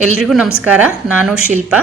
ಎಲ್ರಿಗೂ ನಮಸ್ಕಾರ. ನಾನು ಶಿಲ್ಪ.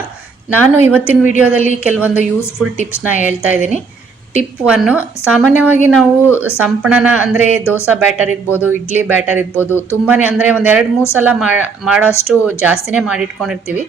ನಾನು ಇವತ್ತಿನ ವಿಡಿಯೋದಲ್ಲಿ ಕೆಲವೊಂದು ಯೂಸ್ಫುಲ್ ಟಿಪ್ಸ್ನ ಹೇಳ್ತಾ ಇದ್ದೀನಿ. ಟಿಪ್ ಒನ್ನು ಸಾಮಾನ್ಯವಾಗಿ ನಾವು ಸಂಪಣನ ಅಂದರೆ ದೋಸೆ ಬ್ಯಾಟರ್ ಇರ್ಬೋದು, ಇಡ್ಲಿ ಬ್ಯಾಟರ್ ಇರ್ಬೋದು ತುಂಬಾ ಅಂದರೆ ಒಂದು ಎರಡು ಮೂರು ಸಲ ಮಾಡೋಷ್ಟು ಜಾಸ್ತಿನೇ ಮಾಡಿಟ್ಕೊಂಡಿರ್ತೀವಿ.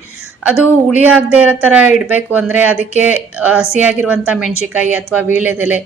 ಅದು ಹುಳಿ ಆಗದೆ ಇರೋ ಥರ ಇಡಬೇಕು ಅಂದರೆ ಅದಕ್ಕೆ ಹಸಿಯಾಗಿರುವಂಥ ಮೆಣಸಿಕಾಯಿ ಅಥವಾ ವೀಳ್ಯದೆಲೆ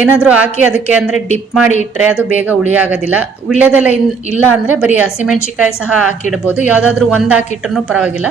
ಏನಾದರೂ ಹಾಕಿ ಅದಕ್ಕೆ ಅಂದರೆ ಡಿಪ್ ಮಾಡಿ ಇಟ್ಟರೆ ಅದು ಬೇಗ ಹುಳಿ ಆಗೋದಿಲ್ಲ. ವೀಳ್ಯದೆಲೆ ಇನ್, ಇಲ್ಲ ಅಂದರೆ ಬರೀ ಹಸಿಮೆಣ್ಸಿನ್ಕಾಯಿ ಸಹ ಹಾಕಿಡ್ಬೋದು. ಯಾವುದಾದ್ರೂ ಒಂದು ಹಾಕಿಟ್ರೂ ಪರವಾಗಿಲ್ಲ.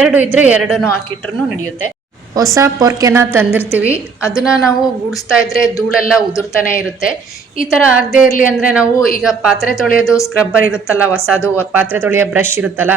ಎರಡು ಇದ್ದರೆ ಎರಡನ್ನೂ ಹಾಕಿಟ್ರೂ ನಡೆಯುತ್ತೆ. ಹೊಸ ಪೊರ್ಕೆನ ತಂದಿರ್ತೀವಿ. ಅದನ್ನ ನಾವು ಗುಡಿಸ್ತಾ ಇದ್ರೆ ಧೂಳೆಲ್ಲ ಉದುರ್ತಾನೆ ಇರುತ್ತೆ. ಈ ಥರ ಆಗದೆ ಇರಲಿ ಅಂದರೆ ನಾವು ಈಗ ಪಾತ್ರೆ ತೊಳೆಯೋದು ಸ್ಕ್ರಬ್ಬರ್ ಇರುತ್ತಲ್ಲ ಹೊಸದು, ಪಾತ್ರೆ ತೊಳೆಯೋ ಬ್ರಷ್ ಇರುತ್ತಲ್ಲ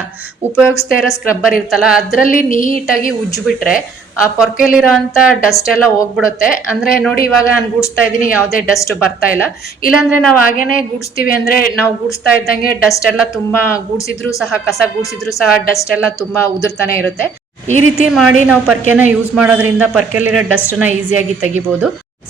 ಉಪಯೋಗಿಸ್ತಾ ಇರೋ ಸ್ಕ್ರಬ್ಬರ್ ಇರುತ್ತಲ್ಲ, ಅದರಲ್ಲಿ ನೀಟಾಗಿ ಉಜ್ಜಿಬಿಟ್ರೆ ಆ ಪೊರ್ಕೆಲಿರೋ ಅಂಥ ಡಸ್ಟ್ ಎಲ್ಲ ಹೋಗ್ಬಿಡುತ್ತೆ. ಅಂದರೆ ನೋಡಿ ಇವಾಗ ನಾನು ಗುಡಿಸ್ತಾ ಇದ್ದೀನಿ, ಯಾವುದೇ ಡಸ್ಟ್ ಬರ್ತಾ ಇಲ್ಲ. ಇಲ್ಲಾಂದರೆ ನಾವು ಹಾಗೇನೆ ಗುಡಿಸ್ತೀವಿ ಅಂದರೆ ನಾವು ಗುಡಿಸ್ತಾ ಇದ್ದಂಗೆ ಡಸ್ಟ್ ಎಲ್ಲ ತುಂಬ ಗುಡಿಸಿದ್ರೂ ಸಹ, ಕಸ ಗುಡಿಸಿದ್ರೂ ಸಹ ಡಸ್ಟ್ ಎಲ್ಲ ತುಂಬ ಉದುರ್ತಾನೆ ಇರುತ್ತೆ. ಈ ರೀತಿ ಮಾಡಿ ನಾವು ಪರ್ಕೆನ ಯೂಸ್ ಮಾಡೋದ್ರಿಂದ ಪರ್ಕೆಲಿರೋ ಡಸ್ಟನ್ನ ಈಸಿಯಾಗಿ ತೆಗಿಬೋದು.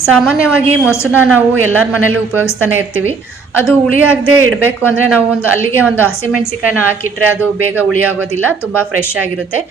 ಸಾಮಾನ್ಯವಾಗಿ ಮೊಸರನ್ನ ನಾವು ಎಲ್ಲರ ಮನೇಲಿ ಉಪಯೋಗಿಸ್ತಾನೆ ಇರ್ತೀವಿ. ಅದು ಹುಳಿ ಆಗದೆ ಇಡಬೇಕು ಅಂದರೆ ನಾವು ಒಂದು ಅಲ್ಲಿಗೆ ಒಂದು ಹಸಿಮೆಣಸಿಕಾಯಿನ ಹಾಕಿಟ್ರೆ ಅದು ಬೇಗ ಹುಳಿ ಆಗೋದಿಲ್ಲ ತುಂಬ ಫ್ರೆಶ್ ಆಗಿರುತ್ತೆ.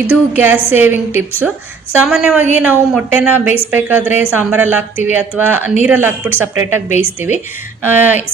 ಇದು ಗ್ಯಾಸ್ ಸೇವಿಂಗ್ ಟಿಪ್ಸು. ಸಾಮಾನ್ಯವಾಗಿ ನಾವು ಮೊಟ್ಟೆನ ಬೇಯಿಸ್ಬೇಕಾದ್ರೆ ಸಾಂಬಾರಲ್ಲಿ ಹಾಕ್ತೀವಿ ಅಥವಾ ನೀರಲ್ಲಿ ಹಾಕ್ಬಿಟ್ಟು ಸಪ್ರೇಟಾಗಿ ಬೇಯಿಸ್ತೀವಿ.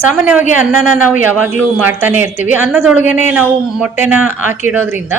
ಸಾಮಾನ್ಯವಾಗಿ ಅನ್ನನ ನಾವು ಯಾವಾಗಲೂ ಮಾಡ್ತಾನೆ ಇರ್ತೀವಿ. ಅನ್ನದೊಳಗೇನೆ ನಾವು ಮೊಟ್ಟೆನ ಹಾಕಿಡೋದ್ರಿಂದ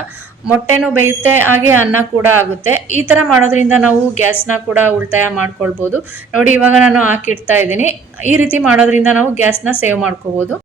ಮೊಟ್ಟೆನೂ ಬೇಯುತ್ತೆ, ಹಾಗೆ ಅನ್ನ ಕೂಡ ಆಗುತ್ತೆ. ಈ ಥರ ಮಾಡೋದ್ರಿಂದ ನಾವು ಗ್ಯಾಸ್ನ ಕೂಡ ಉಳಿತಾಯ ಮಾಡ್ಕೊಳ್ಬೋದು. ನೋಡಿ, ಇವಾಗ ನಾನು ಹಾಕಿಡ್ತಾ ಇದ್ದೀನಿ. ಈ ರೀತಿ ಮಾಡೋದ್ರಿಂದ ನಾವು ಗ್ಯಾಸ್ನ ಸೇವ್ ಮಾಡ್ಕೋಬೋದು.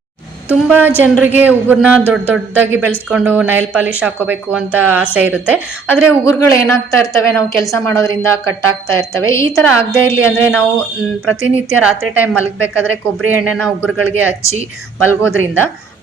ತುಂಬ ಜನರಿಗೆ ಉಗುರನ್ನ ದೊಡ್ಡ ದೊಡ್ಡದಾಗಿ ಬೆಳೆಸ್ಕೊಂಡು ನೈಲ್ ಪಾಲಿಶ್ ಹಾಕೋಬೇಕು ಅಂತ ಆಸೆ ಇರುತ್ತೆ. ಆದರೆ ಉಗುರುಗಳು ಏನಾಗ್ತಾ ಇರ್ತವೆ? ನಾವು ಕೆಲಸ ಮಾಡೋದ್ರಿಂದ ಕಟ್ ಆಗ್ತಾ ಇರ್ತವೆ. ಈ ಥರ ಆಗದೆ ಇರಲಿ ಅಂದರೆ ನಾವು ಪ್ರತಿನಿತ್ಯ ರಾತ್ರಿ ಟೈಮ್ ಮಲಗಬೇಕಾದ್ರೆ ಕೊಬ್ಬರಿ ಎಣ್ಣೆನ ಉಗುರುಗಳಿಗೆ ಹಚ್ಚಿ ಮಲಗೋದ್ರಿಂದ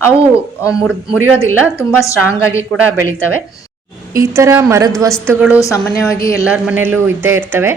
ಅವು ಮುರ್ ಮುರಿಯೋದಿಲ್ಲ, ತುಂಬ ಸ್ಟ್ರಾಂಗಾಗಿ ಕೂಡ ಬೆಳಿತವೆ. ಈ ಥರ ಮರದ ವಸ್ತುಗಳು ಸಾಮಾನ್ಯವಾಗಿ ಎಲ್ಲರ ಮನೆಯಲ್ಲೂ ಇದ್ದೇ ಇರ್ತವೆ.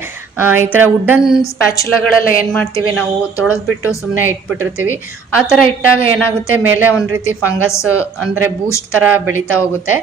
ಈ ಥರ ವುಡನ್ ಸ್ಪ್ಯಾಚುಲಗಳೆಲ್ಲ ಏನು ಮಾಡ್ತೀವಿ ನಾವು ತೊಳೆದ್ಬಿಟ್ಟು ಸುಮ್ಮನೆ ಇಟ್ಬಿಟ್ಟಿರ್ತೀವಿ. ಆ ಥರ ಇಟ್ಟಾಗ ಏನಾಗುತ್ತೆ, ಮೇಲೆ ಒಂದು ರೀತಿ ಫಂಗಸ್ ಅಂದರೆ ಬೂಸ್ಟ್ ಥರ ಬೆಳೀತಾ ಹೋಗುತ್ತೆ.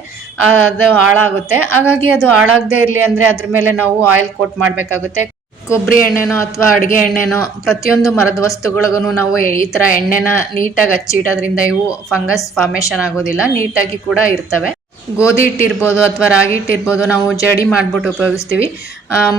ಅದು ಹಾಳಾಗುತ್ತೆ. ಹಾಗಾಗಿ ಅದು ಹಾಳಾಗದೇ ಇರಲಿ ಅಂದರೆ ಅದ್ರ ಮೇಲೆ ನಾವು ಆಯಿಲ್ ಕೋಟ್ ಮಾಡಬೇಕಾಗುತ್ತೆ. ಕೊಬ್ಬರಿ ಎಣ್ಣೆನೋ ಅಥವಾ ಅಡುಗೆ ಎಣ್ಣೆನೋ ಪ್ರತಿಯೊಂದು ಮರದ ವಸ್ತುಗಳಿಗೂ ನಾವು ಈ ಥರ ಎಣ್ಣೆನ ನೀಟಾಗಿ ಹಚ್ಚಿಡೋದ್ರಿಂದ ಇವು ಫಂಗಸ್ ಫಾರ್ಮೇಷನ್ ಆಗೋದಿಲ್ಲ, ನೀಟಾಗಿ ಕೂಡ ಇರ್ತವೆ. ಗೋಧಿ ಹಿಟ್ಟಿರ್ಬೋದು ಅಥವಾ ರಾಗಿ ಹಿಟ್ಟಿರ್ಬೋದು ನಾವು ಜರಡಿ ಮಾಡಿಬಿಟ್ಟು ಉಪಯೋಗಿಸ್ತೀವಿ.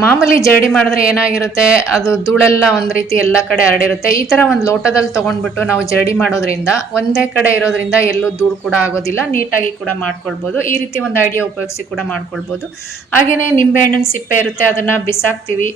ಮಾಮೂಲಿ ಜರಡಿ ಮಾಡಿದ್ರೆ ಏನಾಗಿರುತ್ತೆ? ಅದು ಧೂಳೆಲ್ಲ ಒಂದು ರೀತಿ ಎಲ್ಲ ಕಡೆ ಹರಡಿರುತ್ತೆ. ಈ ಥರ ಒಂದು ಲೋಟದಲ್ಲಿ ತೊಗೊಂಡ್ಬಿಟ್ಟು ನಾವು ಜರಡಿ ಮಾಡೋದ್ರಿಂದ ಒಂದೇ ಕಡೆ ಇರೋದ್ರಿಂದ ಎಲ್ಲೂ ಧೂಳು ಕೂಡ ಆಗೋದಿಲ್ಲ. ನೀಟಾಗಿ ಕೂಡ ಮಾಡ್ಕೊಳ್ಬೋದು. ಈ ರೀತಿ ಒಂದು ಐಡಿಯಾ ಉಪಯೋಗಿಸಿ ಕೂಡ ಮಾಡ್ಕೊಳ್ಬೋದು. ಹಾಗೆಯೇ ನಿಂಬೆಹಣ್ಣಿನ ಸಿಪ್ಪೆ ಇರುತ್ತೆ, ಅದನ್ನು ಬಿಸಾಕ್ತೀವಿ.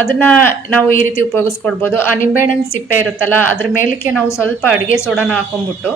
ಅದನ್ನು ನಾವು ಈ ರೀತಿ ಉಪಯೋಗಿಸ್ಕೊಳ್ಬೋದು. ಆ ನಿಂಬೆಹಣ್ಣಿನ ಸಿಪ್ಪೆ ಇರುತ್ತಲ್ಲ, ಅದ್ರ ಮೇಲಕ್ಕೆ ನಾವು ಸ್ವಲ್ಪ ಅಡುಗೆ ಸೋಡಾನ ಹಾಕೊಂಡ್ಬಿಟ್ಟು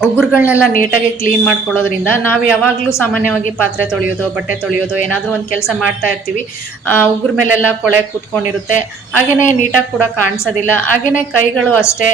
ಉಗುರುಗಳನ್ನೆಲ್ಲ ನೀಟಾಗಿ ಕ್ಲೀನ್ ಮಾಡ್ಕೊಳ್ಳೋದ್ರಿಂದ ನಾವು ಯಾವಾಗಲೂ ಸಾಮಾನ್ಯವಾಗಿ ಪಾತ್ರೆ ತೊಳೆಯೋದು, ಬಟ್ಟೆ ತೊಳೆಯೋದು, ಏನಾದರೂ ಒಂದು ಕೆಲಸ ಮಾಡ್ತಾ ಇರ್ತೀವಿ. ಉಗುರು ಮೇಲೆಲ್ಲ ಕೊಳೆ ಕೂತ್ಕೊಂಡಿರುತ್ತೆ. ಹಾಗೆಯೇ ನೀಟಾಗಿ ಕೂಡ ಕಾಣಿಸೋದಿಲ್ಲ. ಹಾಗೆಯೇ ಕೈಗಳು ಅಷ್ಟೇ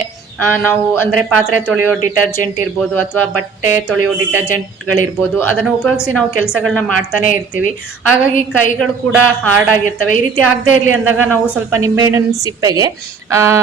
ನಾವು ಅಂದರೆ ಪಾತ್ರೆ ತೊಳೆಯೋ ಡಿಟರ್ಜೆಂಟ್ ಇರ್ಬೋದು ಅಥವಾ ಬಟ್ಟೆ ತೊಳೆಯೋ ಡಿಟರ್ಜೆಂಟ್ಗಳಿರ್ಬೋದು ಅದನ್ನು ಉಪಯೋಗಿಸಿ ನಾವು ಕೆಲಸಗಳನ್ನ ಮಾಡ್ತಾನೆ ಇರ್ತೀವಿ. ಹಾಗಾಗಿ ಕೈಗಳು ಕೂಡ ಹಾರ್ಡ್ ಆಗಿರ್ತವೆ ಈ ರೀತಿ ಆಗದೆ ಇರಲಿ ಅಂದಾಗ ನಾವು ಸ್ವಲ್ಪ ನಿಂಬೆಹಣ್ಣಿನ ಸಿಪ್ಪೆಗೆ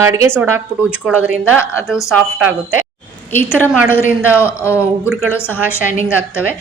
ಅಡುಗೆ ಸೋಡಾ ಹಾಕ್ಬಿಟ್ಟು ಉಜ್ಕೊಳ್ಳೋದ್ರಿಂದ ಅದು ಸಾಫ್ಟ್ ಆಗುತ್ತೆ. ಈ ಥರ ಮಾಡೋದ್ರಿಂದ ಉಗುರುಗಳು ಸಹ ಶೈನಿಂಗ್ ಆಗ್ತವೆ.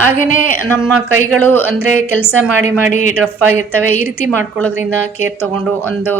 ಹಾಗೆಯೇ ನಮ್ಮ ಕೈಗಳು ಅಂದರೆ ಕೆಲಸ ಮಾಡಿ ಮಾಡಿ ರಫ್ ಆಗಿರ್ತವೆ, ಈ ರೀತಿ ಮಾಡ್ಕೊಳ್ಳೋದ್ರಿಂದ ಕೇರ್ ತೊಗೊಂಡು ಒಂದು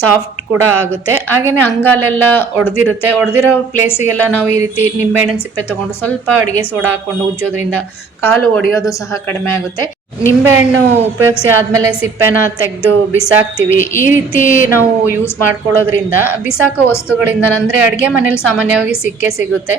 ಸಾಫ್ಟ್ ಕೂಡ ಆಗುತ್ತೆ. ಹಾಗೆಯೇ ಅಂಗಾಲೆಲ್ಲ ಒಡೆದಿರುತ್ತೆ. ಒಡೆದಿರೋ ಪ್ಲೇಸಿಗೆಲ್ಲ ನಾವು ಈ ರೀತಿ ನಿಂಬೆಹಣ್ಣಿನ ಸಿಪ್ಪೆ ತೊಗೊಂಡು ಸ್ವಲ್ಪ ಅಡುಗೆ ಸೋಡಾ ಹಾಕ್ಕೊಂಡು ಉಜ್ಜೋದ್ರಿಂದ ಕಾಲು ಒಡೆಯೋದು ಸಹ ಕಡಿಮೆ ಆಗುತ್ತೆ. ನಿಂಬೆಹಣ್ಣು ಉಪಯೋಗಿಸಿ ಆದಮೇಲೆ ಸಿಪ್ಪೆನ ತೆಗೆದು ಬಿಸಾಕ್ತೀವಿ. ಈ ರೀತಿ ನಾವು ಯೂಸ್ ಮಾಡ್ಕೊಳ್ಳೋದ್ರಿಂದ ಬಿಸಾಕೋ ವಸ್ತುಗಳಿಂದ ಅಂದರೆ ಅಡುಗೆ ಮನೇಲಿ ಸಾಮಾನ್ಯವಾಗಿ ಸಿಕ್ಕೇ ಸಿಗುತ್ತೆ.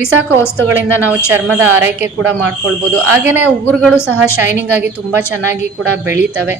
ಬಿಸಾಕೋ ವಸ್ತುಗಳಿಂದ ನಾವು ಚರ್ಮದ ಆರೈಕೆ ಕೂಡ ಮಾಡ್ಕೊಳ್ಬೋದು. ಹಾಗೆಯೇ ಉಗುರುಗಳು ಸಹ ಶೈನಿಂಗ್ ಆಗಿ ತುಂಬ ಚೆನ್ನಾಗಿ ಕೂಡ ಬೆಳೀತವೆ.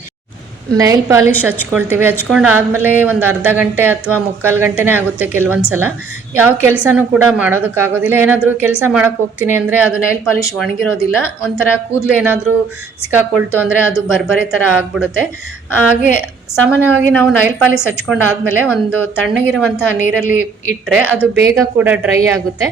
ನೈಲ್ ಪಾಲಿಶ್ ಹಚ್ಕೊಳ್ತೀವಿ. ಹಚ್ಕೊಂಡು ಆದಮೇಲೆ ಒಂದು ಅರ್ಧ ಗಂಟೆ ಅಥವಾ ಮುಕ್ಕಾಲು ಗಂಟೆನೇ ಆಗುತ್ತೆ ಕೆಲವೊಂದು ಸಲ ಯಾವ ಕೆಲಸನೂ ಕೂಡ ಮಾಡೋದಕ್ಕಾಗೋದಿಲ್ಲ. ಏನಾದರೂ ಕೆಲಸ ಮಾಡೋಕ್ಕೆ ಹೋಗ್ತೀನಿ ಅಂದರೆ ಅದು ನೈಲ್ ಪಾಲಿಶ್ ಒಣಗಿರೋದಿಲ್ಲ. ಒಂಥರ ಕೂದಲು ಏನಾದರೂ ಸಿಕ್ಕಾಕೊಳ್ತು ಅಂದರೆ ಅದು ಬರ್ಬರೆ ಥರ ಆಗ್ಬಿಡುತ್ತೆ. ಹಾಗೆ ಸಾಮಾನ್ಯವಾಗಿ ನಾವು ನೈಲ್ ಪಾಲಿಶ್ ಹಚ್ಕೊಂಡಾದ್ಮೇಲೆ ಒಂದು ತಣ್ಣಗಿರುವಂತಹ ನೀರಲ್ಲಿ ಇಟ್ಟರೆ ಅದು ಬೇಗ ಕೂಡ ಡ್ರೈ ಆಗುತ್ತೆ.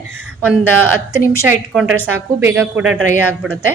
ಒಂದು ಹತ್ತು ನಿಮಿಷ ಇಟ್ಕೊಂಡ್ರೆ ಸಾಕು, ಬೇಗ ಕೂಡ ಡ್ರೈ ಆಗಿಬಿಡುತ್ತೆ.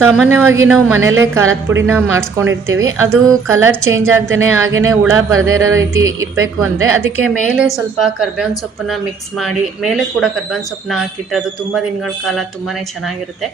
ಸಾಮಾನ್ಯವಾಗಿ ನಾವು ಮನೆಯಲ್ಲೇ ಖಾರದ ಪುಡಿನ ಮಾಡಿಸ್ಕೊಂಡಿರ್ತೀವಿ. ಅದು ಕಲರ್ ಚೇಂಜ್ ಆಗ್ದೇ ಹಾಗೇ ಹುಳ ಬರದೇ ಇರೋ ರೀತಿ ಇರಬೇಕು ಅಂದರೆ ಅದಕ್ಕೆ ಮೇಲೆ ಸ್ವಲ್ಪ ಕರ್ಬೇವಿನ ಸೊಪ್ಪನ್ನ ಮಿಕ್ಸ್ ಮಾಡಿ, ಮೇಲೆ ಕೂಡ ಕರ್ಬೇವಿನ ಸೊಪ್ಪನ್ನ ಹಾಕಿಟ್ರೆ ಅದು ತುಂಬ ದಿನಗಳ ಕಾಲ ತುಂಬಾ ಚೆನ್ನಾಗಿರುತ್ತೆ.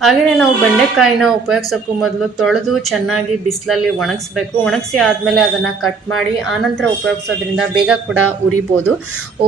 ಹಾಗೆಯೇ ನಾವು ಬೆಂಡೆಕಾಯಿನ ಉಪಯೋಗಿಸೋಕ್ಕೂ ಮೊದಲು ತೊಳೆದು ಚೆನ್ನಾಗಿ ಬಿಸಿಲಲ್ಲಿ ಒಣಗಿಸ್ಬೇಕು. ಒಣಗಿಸಿ ಆದಮೇಲೆ ಅದನ್ನು ಕಟ್ ಮಾಡಿ ಆನಂತರ ಉಪಯೋಗಿಸೋದ್ರಿಂದ ಬೇಗ ಕೂಡ ಉರಿಬೋದು.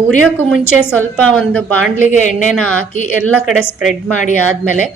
ಉರಿಯೋಕ್ಕೂ ಮುಂಚೆ ಸ್ವಲ್ಪ ಒಂದು ಬಾಣಲಿಗೆ ಎಣ್ಣೆನ ಹಾಕಿ ಎಲ್ಲ ಕಡೆ ಸ್ಪ್ರೆಡ್ ಮಾಡಿ ಆದಮೇಲೆ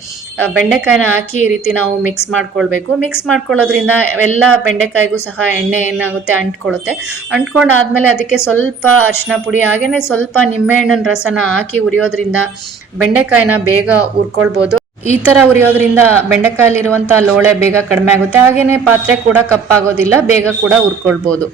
ಬೆಂಡೆಕಾಯಿನ ಹಾಕಿ ಈ ರೀತಿ ನಾವು ಮಿಕ್ಸ್ ಮಾಡ್ಕೊಳ್ಬೇಕು. ಮಿಕ್ಸ್ ಮಾಡ್ಕೊಳ್ಳೋದ್ರಿಂದ ಎಲ್ಲ ಬೆಂಡೆಕಾಯಿಗೂ ಸಹ ಎಣ್ಣೆ ಏನಾಗುತ್ತೆ ಅಂಟ್ಕೊಳ್ಳುತ್ತೆ ಅಂಟ್ಕೊಂಡಾದ್ಮೇಲೆ ಅದಕ್ಕೆ ಸ್ವಲ್ಪ ಅರಿಶಿನ ಪುಡಿ ಹಾಗೆಯೇ ಸ್ವಲ್ಪ ನಿಂಬೆಹಣ್ಣಿನ ರಸನ ಹಾಕಿ ಉರಿಯೋದ್ರಿಂದ ಬೆಂಡೆಕಾಯಿನ ಬೇಗ ಹುರ್ಕೊಳ್ಬೋದು ಈ ತರ ಉರಿಯೋದ್ರಿಂದ ಬೆಂಡೆಕಾಯಲ್ಲಿರುವಂಥ ಲೋಳೆ ಬೇಗ ಕಡಿಮೆ ಆಗುತ್ತೆ. ಹಾಗೇನೆ ಪಾತ್ರೆ ಕೂಡ ಕಪ್ಪಾಗೋದಿಲ್ಲ, ಬೇಗ ಕೂಡ ಹುರ್ಕೊಳ್ಬೋದು.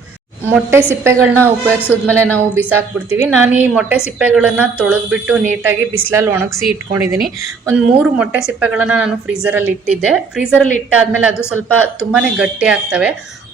ಮೊಟ್ಟೆ ಸಿಪ್ಪೆಗಳನ್ನ ಉಪಯೋಗಿಸಿದ್ಮೇಲೆ ನಾವು ಬಿಸಾಕ್ಬಿಡ್ತೀವಿ. ನಾನು ಈ ಮೊಟ್ಟೆ ಸಿಪ್ಪೆಗಳನ್ನು ತೊಳೆದ್ಬಿಟ್ಟು ನೀಟಾಗಿ ಬಿಸಿಲಲ್ಲಿ ಒಣಗಿಸಿ ಇಟ್ಕೊಂಡಿದ್ದೀನಿ. ಒಂದು ಮೂರು ಮೊಟ್ಟೆ ಸಿಪ್ಪೆಗಳನ್ನು ನಾನು ಫ್ರೀಸರಲ್ಲಿ ಇಟ್ಟಿದ್ದೆ. ಫ್ರೀಸರಲ್ಲಿ ಇಟ್ಟಾದಮೇಲೆ ಅದು ಸ್ವಲ್ಪ ತುಂಬಾ ಗಟ್ಟಿ ಆಗ್ತವೆ.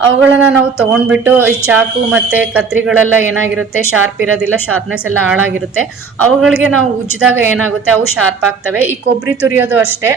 ಅವುಗಳನ್ನು ನಾವು ತೊಗೊಂಡ್ಬಿಟ್ಟು ಈ ಚಾಕು ಮತ್ತು ಕತ್ರಿಗಳೆಲ್ಲ ಏನಾಗಿರುತ್ತೆ, ಶಾರ್ಪ್ ಇರೋದಿಲ್ಲ, ಶಾರ್ಪ್ನೆಸ್ ಎಲ್ಲ ಹಾಳಾಗಿರುತ್ತೆ. ಅವುಗಳಿಗೆ ನಾವು ಉಜ್ಜಿದಾಗ ಏನಾಗುತ್ತೆ, ಅವು ಶಾರ್ಪ್ ಆಗ್ತವೆ. ಈ ಕೊಬ್ಬರಿ ತುರಿಯೋದು ಅಷ್ಟೇ.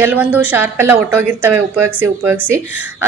ಕೆಲವೊಂದು ಶಾರ್ಪ್ ಎಲ್ಲ ಒಟ್ಟೋಗಿರ್ತವೆ, ಉಪಯೋಗಿಸಿ ಉಪಯೋಗಿಸಿ.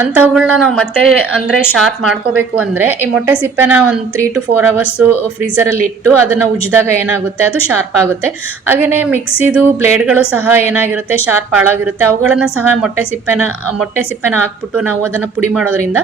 ಅಂಥವುಗಳನ್ನ ನಾವು ಮತ್ತೆ ಅಂದರೆ ಶಾರ್ಪ್ ಮಾಡ್ಕೋಬೇಕು ಅಂದರೆ ಈ ಮೊಟ್ಟೆ ಸಿಪ್ಪೆನ ಒಂದು ತ್ರೀ ಟು ಫೋರ್ ಅವರ್ಸು ಫ್ರೀಸರಲ್ಲಿ ಇಟ್ಟು ಅದನ್ನು ಉಜ್ಜಿದಾಗ ಏನಾಗುತ್ತೆ? ಅದು ಶಾರ್ಪ್ ಆಗುತ್ತೆ. ಹಾಗೆಯೇ ಮಿಕ್ಸಿದು ಬ್ಲೇಡ್ಗಳು ಸಹ ಏನಾಗಿರುತ್ತೆ? ಶಾರ್ಪ್ ಹಾಳಾಗಿರುತ್ತೆ. ಅವುಗಳನ್ನು ಸಹ ಮೊಟ್ಟೆ ಸಿಪ್ಪೆನ ಮೊಟ್ಟೆ ಸಿಪ್ಪೆನ ಹಾಕ್ಬಿಟ್ಟು ನಾವು ಅದನ್ನು ಪುಡಿ ಮಾಡೋದ್ರಿಂದ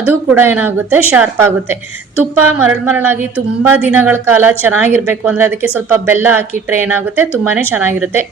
ಅದು ಕೂಡ ಏನಾಗುತ್ತೆ? ಶಾರ್ಪ್ ಆಗುತ್ತೆ. ತುಪ್ಪ ಮರಳು ಮರಳಾಗಿ ತುಂಬ ದಿನಗಳ ಕಾಲ ಚೆನ್ನಾಗಿರಬೇಕು ಅಂದರೆ ಅದಕ್ಕೆ ಸ್ವಲ್ಪ ಬೆಲ್ಲ ಹಾಕಿಟ್ರೆ ಏನಾಗುತ್ತೆ? ತುಂಬಾ ಚೆನ್ನಾಗಿರುತ್ತೆ.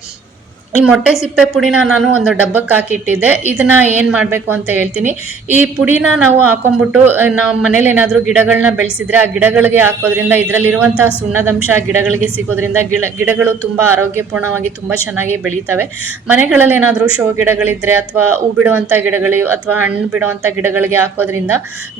ಈ ಮೊಟ್ಟೆ ಸಿಪ್ಪೆ ಪುಡಿನ ನಾನು ಒಂದು ಡಬ್ಬಕ್ಕೆ ಹಾಕಿಟ್ಟಿದ್ದೆ. ಇದನ್ನ ಏನು ಮಾಡಬೇಕು ಅಂತ ಹೇಳ್ತೀನಿ. ಈ ಪುಡಿನ ನಾವು ಹಾಕೊಂಡ್ಬಿಟ್ಟು ನಾವು ಮನೇಲಿ ಏನಾದರೂ ಗಿಡಗಳನ್ನ ಬೆಳೆಸಿದ್ರೆ ಆ ಗಿಡಗಳಿಗೆ ಹಾಕೋದ್ರಿಂದ ಇದರಲ್ಲಿರುವಂತಹ ಸುಣ್ಣದಂಶ ಗಿಡಗಳಿಗೆ ಸಿಗೋದ್ರಿಂದ ಗಿಡ, ಗಿಡಗಳು ತುಂಬ ಆರೋಗ್ಯಪೂರ್ಣವಾಗಿ ತುಂಬ ಚೆನ್ನಾಗಿ ಬೆಳೀತವೆ. ಮನೆಗಳಲ್ಲಿ ಏನಾದರೂ ಶೋ ಗಿಡಗಳಿದ್ರೆ ಅಥವಾ ಹೂ ಬಿಡುವಂಥ ಗಿಡಗಳು ಅಥವಾ ಹಣ್ಣು ಬಿಡುವಂಥ ಗಿಡಗಳಿಗೆ ಹಾಕೋದ್ರಿಂದ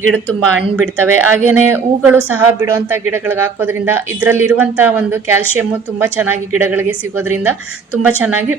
ಗಿಡ ತುಂಬ ಹಣ್ಣು ಬಿಡ್ತವೆ. ಹಾಗೆಯೇ ಹೂಗಳು ಸಹ ಬಿಡುವಂಥ ಗಿಡಗಳಿಗೆ ಹಾಕೋದ್ರಿಂದ ಇದರಲ್ಲಿರುವಂಥ ಒಂದು ಕ್ಯಾಲ್ಶಿಯಮ್ಮು ತುಂಬ ಚೆನ್ನಾಗಿ ಗಿಡಗಳಿಗೆ ಸಿಗೋದ್ರಿಂದ ತುಂಬ ಚೆನ್ನಾಗಿ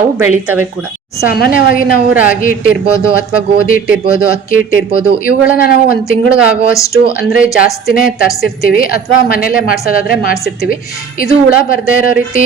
ಅವು ಬೆಳಿತವೆ ಕೂಡ. ಸಾಮಾನ್ಯವಾಗಿ ನಾವು ರಾಗಿ ಇಟ್ಟಿರ್ಬೋದು ಅಥವಾ ಗೋಧಿ ಇಟ್ಟಿರ್ಬೋದು, ಅಕ್ಕಿ ಇಟ್ಟಿರ್ಬೋದು, ಇವುಗಳನ್ನ ನಾವು ಒಂದು ತಿಂಗಳಿಗೆ ಅಂದ್ರೆ ಅಂದರೆ ಜಾಸ್ತಿನೇ ತರಿಸಿರ್ತೀವಿ ಅಥವಾ ಮನೆಯಲ್ಲೇ ಮಾಡಿಸೋದಾದ್ರೆ ಮಾಡಿಸಿರ್ತೀವಿ. ಇದು ಹುಳ ಬರದೇ ಇರೋ ರೀತಿ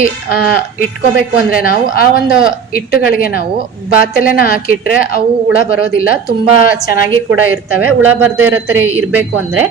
ಇಟ್ಕೋಬೇಕು ಅಂದರೆ ನಾವು ಆ ಒಂದು ಹಿಟ್ಟುಗಳಿಗೆ ನಾವು ಬಾತಲೆನ ಹಾಕಿಟ್ರೆ ಅವು ಹುಳ ಬರೋದಿಲ್ಲ, ತುಂಬ ಚೆನ್ನಾಗಿ ಕೂಡ ಇರ್ತವೆ. ಹುಳ ಬರದೇ ಇರೋ ಥರ ಇರಬೇಕು ಅಂದರೆ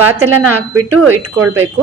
ಬಾತೆಲೆನ ಹಾಕ್ಬಿಟ್ಟು ಇಟ್ಕೊಳ್ಬೇಕು.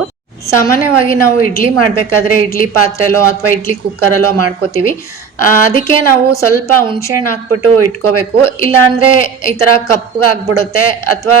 ಸಾಮಾನ್ಯವಾಗಿ ನಾವು ಇಡ್ಲಿ ಮಾಡಬೇಕಾದ್ರೆ ಇಡ್ಲಿ ಪಾತ್ರೆಲೋ ಅಥವಾ ಇಡ್ಲಿ ಕುಕ್ಕರಲ್ಲೋ ಮಾಡ್ಕೋತೀವಿ. ಅದಕ್ಕೆ ನಾವು ಸ್ವಲ್ಪ ಹುಣ್ಸೆಹಣ್ಣು ಹಾಕ್ಬಿಟ್ಟು ಇಟ್ಕೋಬೇಕು. ಇಲ್ಲಾಂದರೆ ಈ ಥರ ಕಪ್ಪಗಾಗ್ಬಿಡುತ್ತೆ ಅಥವಾ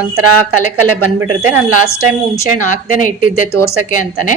ಒಂಥರ ಕಲೆ ಕಲೆ ಬಂದ್ಬಿಟ್ಟಿರುತ್ತೆ. ನಾನು ಲಾಸ್ಟ್ ಟೈಮ್ ಹುಣ್ಸೆಹಣ್ಣು ಹಾಕ್ದೇ ಇಟ್ಟಿದ್ದೆ ತೋರ್ಸೋಕ್ಕೆ ಅಂತಲೇ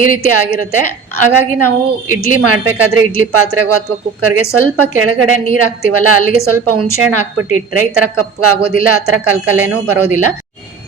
ಈ ರೀತಿ ಆಗಿರುತ್ತೆ. ಹಾಗಾಗಿ ನಾವು ಇಡ್ಲಿ ಮಾಡಬೇಕಾದ್ರೆ ಇಡ್ಲಿ ಪಾತ್ರೆಗೋ ಅಥವಾ ಕುಕ್ಕರ್ಗೆ ಸ್ವಲ್ಪ ಕೆಳಗಡೆ ನೀರು ಹಾಕ್ತೀವಲ್ಲ, ಅಲ್ಲಿಗೆ ಸ್ವಲ್ಪ ಹುಣ್ಸೆಹಣ್ಣು ಹಾಕ್ಬಿಟ್ಟಿಟ್ರೆ ಈ ಥರ ಕಪ್ಪಗಾಗೋದಿಲ್ಲ ಆ ಥರ ಕಲ್ಕಲೆನೂ ಬರೋದಿಲ್ಲ.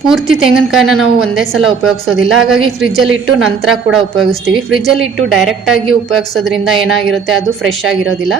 ಪೂರ್ತಿ ತೆಂಗಿನಕಾಯಿನ ನಾವು ಒಂದೇ ಸಲ ಉಪಯೋಗಿಸೋದಿಲ್ಲ. ಹಾಗಾಗಿ ಫ್ರಿಜ್ಜಲ್ಲಿ ಇಟ್ಟು ನಂತರ ಕೂಡ ಉಪಯೋಗಿಸ್ತೀವಿ. ಫ್ರಿಜ್ಜಲ್ಲಿ ಇಟ್ಟು ಡೈರೆಕ್ಟಾಗಿ ಉಪಯೋಗಿಸೋದ್ರಿಂದ ಏನಾಗಿರುತ್ತೆ ಅದು ಫ್ರೆಶ್ ಆಗಿರೋದಿಲ್ಲ.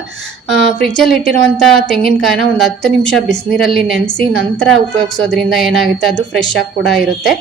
ಫ್ರಿಜ್ಜಲ್ಲಿ ಇಟ್ಟಿರುವಂಥ ತೆಂಗಿನಕಾಯಿನ ಒಂದು ಹತ್ತು ನಿಮಿಷ ಬಿಸಿನೀರಲ್ಲಿ ನೆನೆಸಿ ನಂತರ ಉಪಯೋಗಿಸೋದ್ರಿಂದ ಏನಾಗುತ್ತೆ ಅದು ಫ್ರೆಶ್ ಆಗಿ ಕೂಡ ಇರುತ್ತೆ.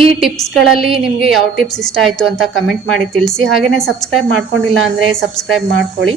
ಈ ಟಿಪ್ಸ್ಗಳಲ್ಲಿ ನಿಮಗೆ ಯಾವ ಟಿಪ್ಸ್ ಇಷ್ಟ ಆಯಿತು ಅಂತ ಕಮೆಂಟ್ ಮಾಡಿ ತಿಳಿಸಿ. ಹಾಗೆಯೇ ಸಬ್ಸ್ಕ್ರೈಬ್ ಮಾಡ್ಕೊಂಡಿಲ್ಲ ಅಂದರೆ ಸಬ್ಸ್ಕ್ರೈಬ್ ಮಾಡ್ಕೊಳ್ಳಿ.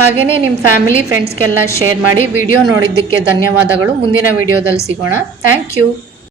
ಹಾಗೆಯೇ ನಿಮ್ಮ ಫ್ಯಾಮಿಲಿ, ಫ್ರೆಂಡ್ಸ್ಗೆಲ್ಲ ಶೇರ್ ಮಾಡಿ. ವಿಡಿಯೋ ನೋಡಿದ್ದಕ್ಕೆ ಧನ್ಯವಾದಗಳು. ಮುಂದಿನ ವಿಡಿಯೋದಲ್ಲಿ ಸಿಗೋಣ. Thank you.